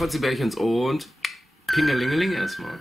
Fotzibärchens und Pingelingeling erstmal.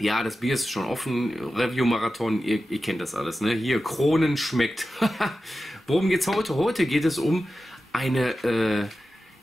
Ja, das Bier ist schon offen. Review-Marathon, ihr, ihr, kennt das alles, ne? Hier, Kronen schmeckt. Worum geht's heute? Heute geht es um eine, äh,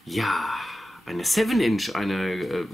ja, eine 7-Inch, eine, äh,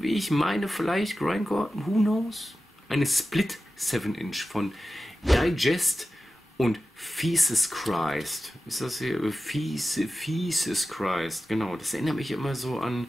wie ich meine, vielleicht Grindcore, who knows? Eine Split 7-Inch von Digest und Feces Christ. Ist das hier? Feces Christ, genau. Das erinnert mich immer so an,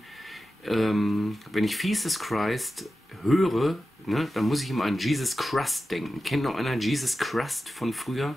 ähm, wenn ich Feces Christ höre, ne, dann muss ich immer an Jesus Crust denken. Kennt noch einer Jesus Crust von früher?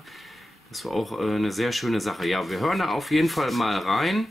Das war auch äh, eine sehr schöne Sache. Ja, wir hören da auf jeden Fall mal rein.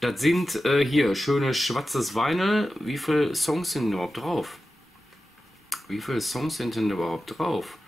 Das sind äh, hier schönes schwarzes Vinyl. Wie viele Songs sind überhaupt drauf? Wie viele Songs sind denn überhaupt drauf?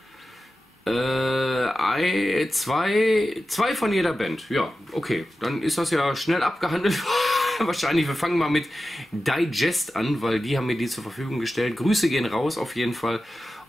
Äh, zwei, zwei von jeder Band. Ja, okay. Dann ist das ja schnell abgehandelt. Wahrscheinlich. Wir fangen mal mit Digest an, weil die haben mir die zur Verfügung gestellt. Grüße gehen raus auf jeden Fall.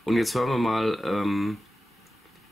Und jetzt hören wir mal ähm,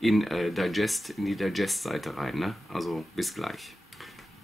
in äh, Digest, in die Digest-Seite rein. Ne? Also bis gleich.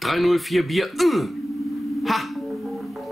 304 Bier. Äh. Ha!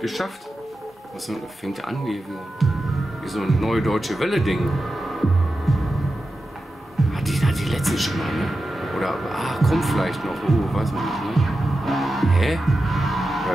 Geschafft. Was fängt an wie, wie so ein neue deutsche Welle-Ding die letzte schon mal, ne? Oder, ah, kommt vielleicht noch. Oh, weiß man nicht, ne? Hä?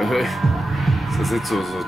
Ist das jetzt so, so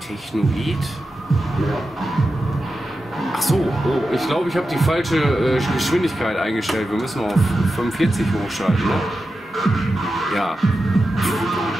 Technoid? Ach so, oh, ich glaube, ich habe die falsche äh, Geschwindigkeit eingestellt. Wir müssen auf 45 hochschalten, ne? Ja.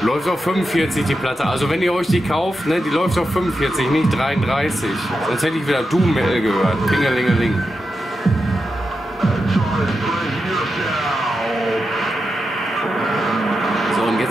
Läuft auf 45 die Platte. Also wenn ihr euch die kauft, ne, die läuft auf 45, nicht 33. Sonst hätte ich wieder Doom Metal gehört. Pingelingeling.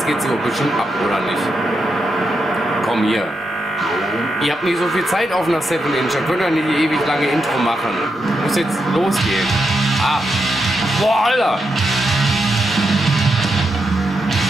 Jetzt geht's hier bestimmt ab, oder nicht? Komm hier. Ihr habt nicht so viel Zeit auf nach 7 Inch, dann könnt ihr nicht ewig lange Intro machen. Muss jetzt losgehen. Ah. Boah, Alter.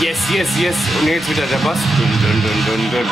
Yes, yes, yes. Und jetzt wieder der Bass. Dün, dün, dün, dün, dün.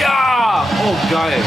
Ja! Oh, geil.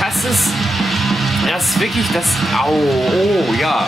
Das ist. Das ist wirklich das. Au, oh, ja.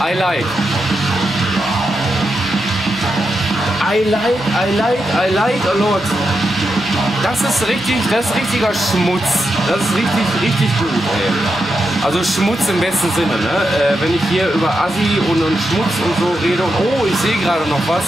I like. I like, I like, I like a lot. Das ist richtig, das ist richtiger Schmutz. Das ist richtig, richtig gut, ey. Also Schmutz im besten Sinne, ne? Äh, wenn ich hier über Assi und, und Schmutz und so rede oh, ich sehe gerade noch was.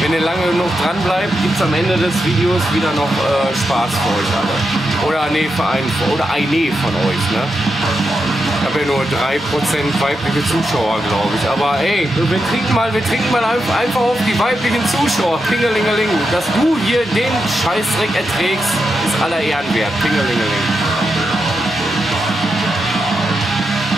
Wenn ihr lange genug dran bleibt, gibt es am Ende des Videos wieder noch äh, Spaß für euch alle. Oder nee, für einen, oder eine von euch, ne? Habe ja nur 3% weibliche Zuschauer, glaube ich. Aber ey, wir trinken mal, wir trinken mal einfach auf die weiblichen Zuschauer. Pingelingeling. Dass du hier den Scheißdreck erträgst, ist aller Ehren wert. Pingelingeling.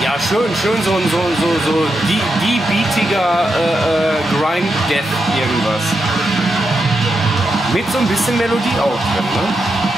Ja, schön, schön so ein so, so, so die, die beatiger äh, äh, Grind Death irgendwas. Mit so ein bisschen Melodie auch drin, ne?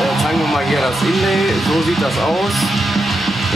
Äh, zeigen wir mal hier das Inlay. So sieht das aus.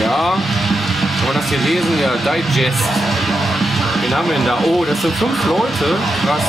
Ja. Kann man das hier lesen? Ja, Digest. Wen haben wir denn da? Oh, das sind fünf Leute. Krass.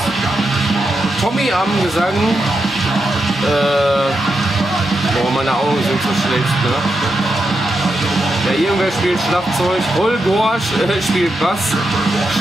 Tommy am Gesang. Äh, boah, meine Augen sind so schlecht, ne? Ja, irgendwer spielt Schlagzeug, Holgorsch äh, spielt Bass,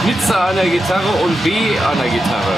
Schnitzer an der Gitarre und B an der Gitarre.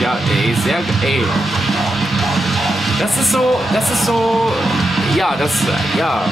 Ja, ey, sehr, ey, das ist so, das ist so, ja, das, ja,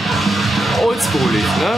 oldschoolig, ne?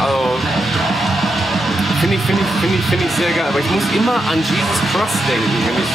Also, finde ich, finde ich, finde ich, finde ich sehr geil. Aber ich muss immer an Jesus Cross denken, wenn ich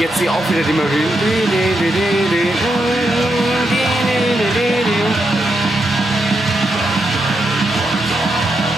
jetzt hier auch wieder die Melodie.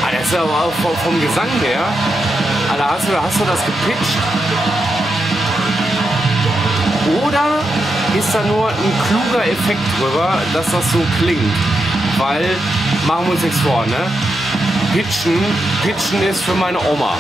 Ah, das ist aber auch vom, vom Gesang her. Alter, hast du, hast du das gepitcht? Oder ist da nur ein kluger Effekt drüber, dass das so klingt? Weil, machen wir uns nichts vor, ne? Pitchen, Pitchen ist für meine Oma.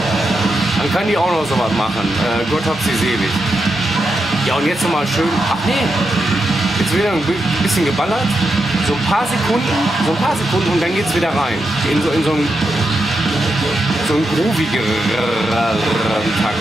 Dann kann die auch noch sowas machen. Äh, Gott hab sie selig. Ja, und jetzt nochmal schön. Ach nee, jetzt wieder ein bisschen geballert. So ein paar Sekunden, so ein paar Sekunden und dann geht's wieder rein. In so, in so einen, so einen groovigeren Takt.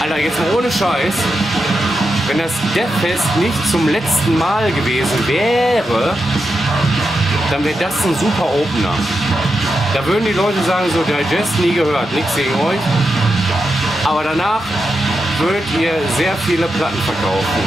Alter, jetzt mal ohne Scheiß wenn das Deathfest nicht zum letzten Mal gewesen wäre, dann wäre das ein super Opener. Da würden die Leute sagen, so Digest nie gehört, nichts gegen euch. Aber danach würdet ihr sehr viele Platten verkaufen.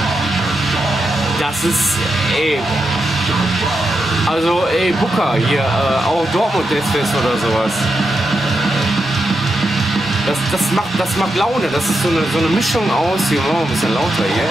Das ist, ey, also ey, Booker hier, äh, auch Dortmund Deathfest oder sowas. Das, das, macht, das macht Laune, das ist so eine, so eine Mischung aus, hier machen wir ein bisschen lauter hier.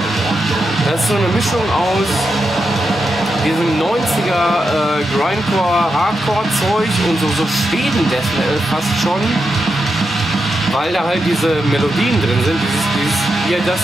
Das ist so eine Mischung aus diesem 90er äh, Grindcore, Hardcore-Zeug und so, so Schweden-Death Metal fast schon. Weil da halt diese Melodien drin sind, dieses, dieses hier das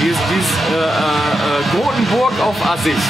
dieses, dieses äh, äh, Gotenburg auf Assig.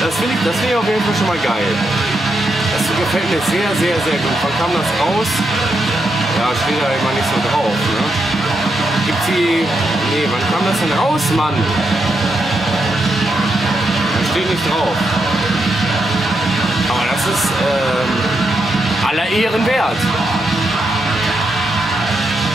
das finde ich, find ich auf jeden Fall schon mal geil. Gefällt mir sehr, sehr, sehr gut. Wann kam das raus? Ja, steht da immer nicht so drauf. Ne? Gibt die. Nee, wann kam das denn raus, Mann? Da steht nicht drauf. Aber das ist ähm, aller Ehren wert.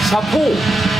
Chapeau,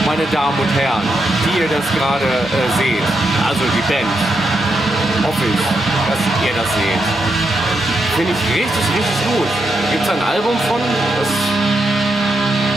meine Damen und Herren, die ihr das gerade äh, seht. Also die Band. Hoffe ich, dass ihr das seht. Finde ich richtig, richtig gut. Gibt es ein Album von? Das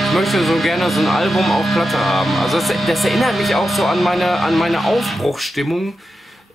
ich möchte so gerne so ein Album auf Platte haben. Also das, das erinnert mich auch so an meine, an meine Aufbruchstimmung,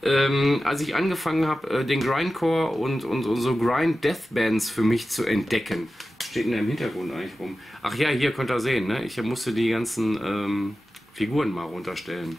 ähm, als ich angefangen habe, äh, den Grindcore und, und, und so Grind-Death-Bands für mich zu entdecken steht da im Hintergrund eigentlich rum? Ach ja, hier könnt ihr sehen, ne? Ich musste die ganzen ähm, Figuren mal runterstellen,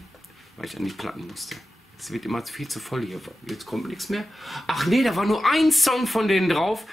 weil ich an die Platten musste. Es wird immer viel zu voll hier. Jetzt kommt nichts mehr. Ach nee, da war nur ein Song von denen drauf.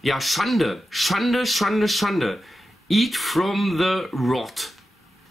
Ja, Schande. Schande, Schande, Schande. Eat from the Rot.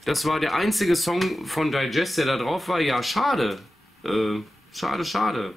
Das war der einzige Song von Digest, der da drauf war. Ja, schade. Äh, schade, schade.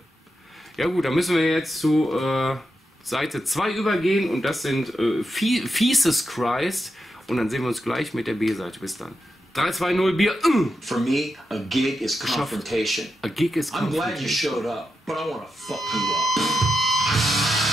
Ja gut, dann müssen wir jetzt zu äh, Seite 2 übergehen und das sind äh, Fieses Christ und dann sehen wir uns gleich mit der B-Seite. Bis dann. 3, 2, 0, Bier. Mm. For me, a gig is confrontation. A gig is confrontation. I'm glad you showed up, but I want to fuck you up.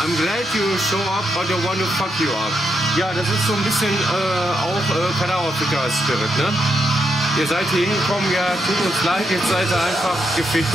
I'm glad you show up, but I want to fuck you up. Ja, das ist so ein bisschen äh, auch äh, Kadauerficker-Spirit, ne? Ihr seid hier hingekommen, ja, tut uns leid, jetzt seid ihr einfach gefickt.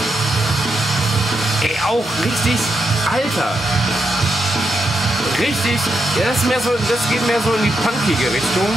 Ey, auch richtig, Alter, richtig, ja, das, ist mehr so, das geht mehr so in die punkige Richtung.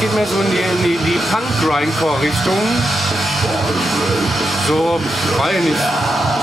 Geht mehr so in die, in die, die Punk-Grindcore-Richtung. So, weiß ich nicht,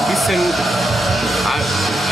bisschen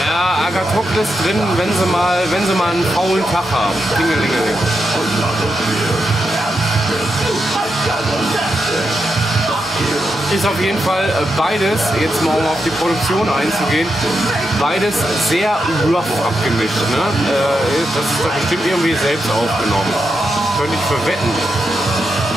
ja, Agathokles drin, wenn sie mal, wenn sie mal einen faulen Tag haben. Dingelingeling ist auf jeden Fall äh, beides, jetzt mal um auf die Produktion einzugehen, beides sehr rough abgemischt. Ne? Äh, das ist doch bestimmt irgendwie selbst aufgenommen. Könnte ich verwetten.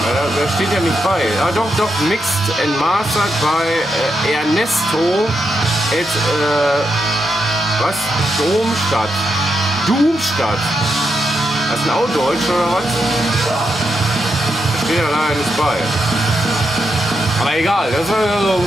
Da, steht ja nicht bei. Ja, doch, doch, mixed and mastered bei äh, Ernesto at, äh, was? Domstadt. Doomstadt. Das ist ein Outdeutsch oder was? Da steht ja leider nicht bei. Aber egal, das ist so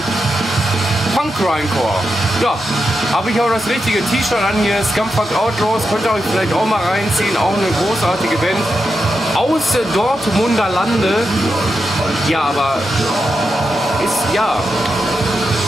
Punk Grindcore. Ja, habe ich auch das richtige T-Shirt an hier, Scumfuck Outlaws, könnt ihr euch vielleicht auch mal reinziehen, auch eine großartige Band. Aus Dortmunder Lande. Ja, aber ist, ja,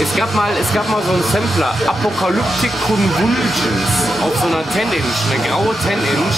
es gab mal, es gab mal so einen Sampler, Apocalyptic Convulsions, auf so einer 10-Inch, eine graue 10-Inch.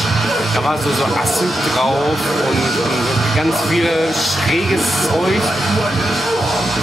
Da war so, so Acid drauf und, und ganz viel schräges Zeug.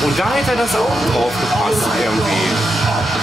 Und da hätte das auch drauf gepasst irgendwie.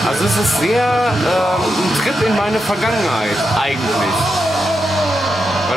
Also es ist sehr ähm, ein Trip in meine Vergangenheit eigentlich.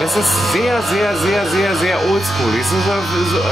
Es ist sehr, sehr, sehr, sehr, sehr oldschool.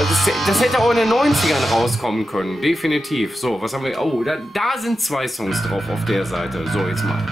Das, das, hätte auch in den 90ern rauskommen können, definitiv. So, was haben wir? Oh, da, da sind zwei Songs drauf auf der Seite. So, jetzt mal.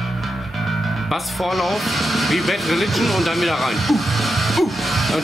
Bassvorlauf, wie Bad Religion und dann wieder rein. Uh, uh.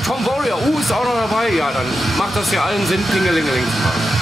Tom Warrior, uh, ist auch noch dabei. Ja, dann macht das ja allen Sinn, Klingelingeling zu machen.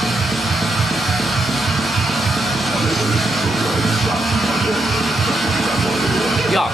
ja,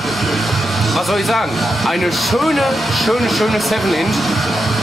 was soll ich sagen? Eine schöne, schöne, schöne 7-Inch,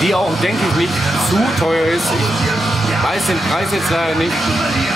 die auch, denke ich, nicht zu teuer ist. Ich weiß den Preis jetzt leider nicht,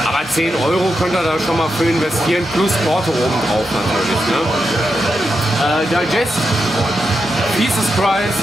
aber 10 Euro könnt ihr da schon mal für investieren, plus Porto oben drauf natürlich. Ne? Äh, Digest, Jesus Christ,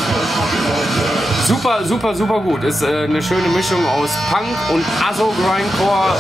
super, super, super gut. Ist äh, eine schöne Mischung aus Punk und Aso Grindcore,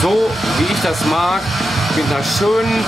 so wie ich das mag mit einer schönen,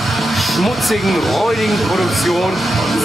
schmutzigen, räudigen Produktion.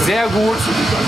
Sehr gut.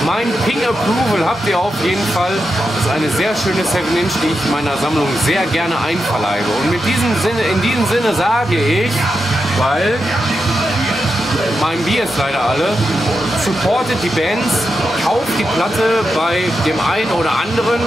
Mein Ping Approval habt ihr auf jeden Fall. Das ist eine sehr schöne 7-Inch, die ich meiner Sammlung sehr gerne einverleibe. Und mit diesem Sinne, in diesem Sinne sage ich, weil mein Bier ist leider alle. Supportet die Bands, kauft die Platte bei dem einen oder anderen.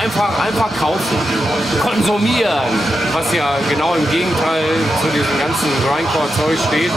Einfach, einfach kaufen. Konsumieren. Was ja genau im Gegenteil zu diesem ganzen Grindcore-Zeug steht.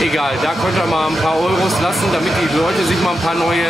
Egal, da könnt ihr mal ein paar Euros lassen, damit die Leute sich mal ein paar neue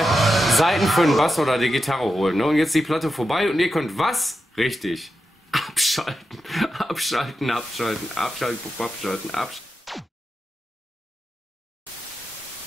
Seiten für den Bass oder die Gitarre holen. Ne? Und jetzt die Platte vorbei und ihr könnt was? Richtig. Abschalten, abschalten, abschalten, abschalten, abschalten, abschalten.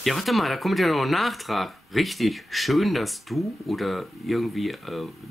Ja, warte mal, da kommt ja noch ein Nachtrag. Richtig, schön, dass du oder irgendwie äh,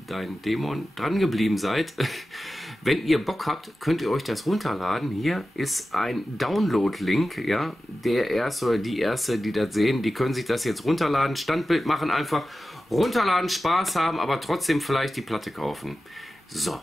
dein Dämon dran geblieben seid. Wenn ihr Bock habt, könnt ihr euch das runterladen. Hier ist ein Download-Link, ja. Der erste oder die erste, die das sehen, die können sich das jetzt runterladen, Standbild machen, einfach runterladen, Spaß haben, aber trotzdem vielleicht die Platte kaufen. So,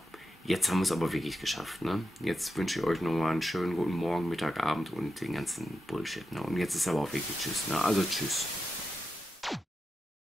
Jetzt haben wir es aber wirklich geschafft. Ne? Jetzt wünsche ich euch nochmal einen schönen guten Morgen, Mittag, Abend und den ganzen Bullshit. Ne? Und jetzt ist aber auch wirklich Tschüss. Ne? Also Tschüss.